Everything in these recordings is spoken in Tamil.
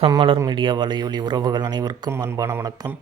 கம்மலர் மீடியா வலையொலி உறவுகள் அனைவருக்கும் அன்பான வணக்கம்.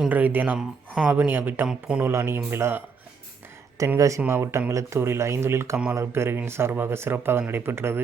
இன்றைய தினம் ஆவணி அபிட்டம் பூநூல் அணியும் விழா. தென்காசி மாவட்டம் இலத்தூரில் ஐந்தொழில் கம்மலர் பிரிவின் சார்பாக சிறப்பாக நடைபெற்றது.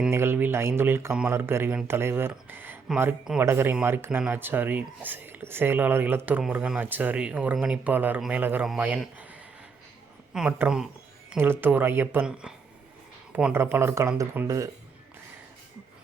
இந்நிகழ்வில் ஐந்தொழில் கம்மலர் பேரவையின் தலைவர் மாரி வடகரை மாரிக்கணன் ஆச்சாரி செயல் செயலாளர் இலத்தூர் முருகன் ஆச்சாரி ஒருங்கிணைப்பாளர் மேலகரம் மயன் மற்றும் இலத்தூர் ஐயப்பன் போன்ற பலர் கலந்து கொண்டு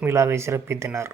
விழாவை சிறப்பித்தனர்.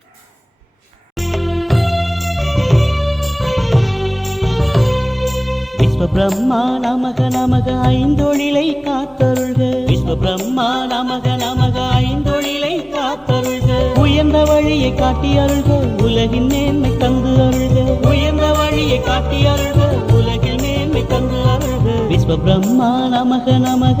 விஸ்வ பிரம்மா நமக நமக ஐந்தொழிலை காத்தருள்க. விஸ்வ பிரம்மா நமக நமக ஐந்தொழிலை காத்தருள்க. உயர்ந்த வழியை காட்டி அருள்க உலகின் மேன்மை தந்து அருள்க. உயர்ந்த வழியை காட்டி அருள்க உலகில் மேன்மை தந்து அருள்க. விஸ்வ பிரம்மா நமக நமக.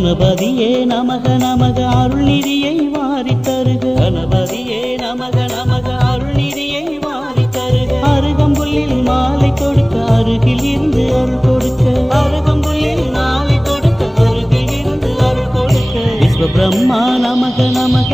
கணபதியே நமக நமக அருள்நிதியை வாரி தருக கணபதியே நமக நமக அருள்நிதியை வாரி தருக அருகம்புல்லில் மாலை கொடுக்க அருகில் இருந்து அருள் கொடுக்க. அருகம்புல்லில் மாலை கொடுக்க அருகில் இருந்து அருள் கொடுக்க. விஸ்வ பிரம்மா நமக நமக.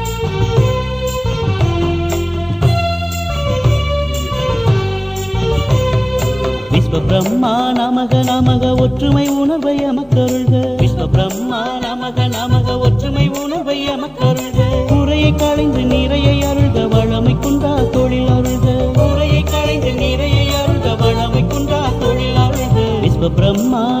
விஸ்வ பிரம்மா நமக நமக ஒற்றுமை உணர்வை அமக்கருள்க விஸ்வ பிரம்மா நமக நமக ஒற்றுமை உணர்வை அமக்கருள்க குறையை களைந்து நிறையை அருள்க வளமை குன்றா தொழில் அருள்க. குறையை களைந்து நிறையை அருள்க வளமை குன்றா தொழில் அருள்க. விஸ்வ பிரம்மா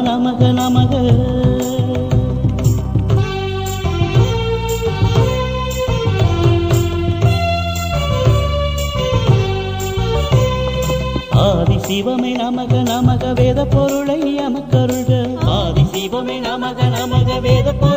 சிவமே நமக நமக வேத பொருளை அமக்கருள்க ஆதி சிவமே நமக நமக வேத பொருள்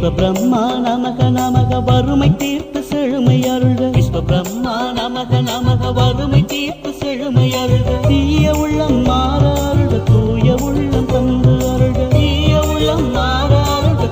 விஸ்வ பிரம்மா நமக நமக வறுமை தீர்த்து செழுமை அருள்க. விஸ்வ பிரம்மா நமக நமக வறுமை தீர்த்து செழுமை அருள்க. தீய உள்ளம் மாற அருள்க தூய உள்ளம் தந்து அருள்க. தீய உள்ளம் மாற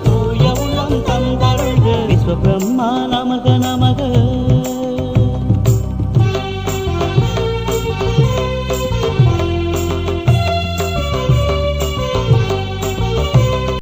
தூய உள்ளம் தந்தருள்க விஸ்வ பிரம்மா நமக நமக.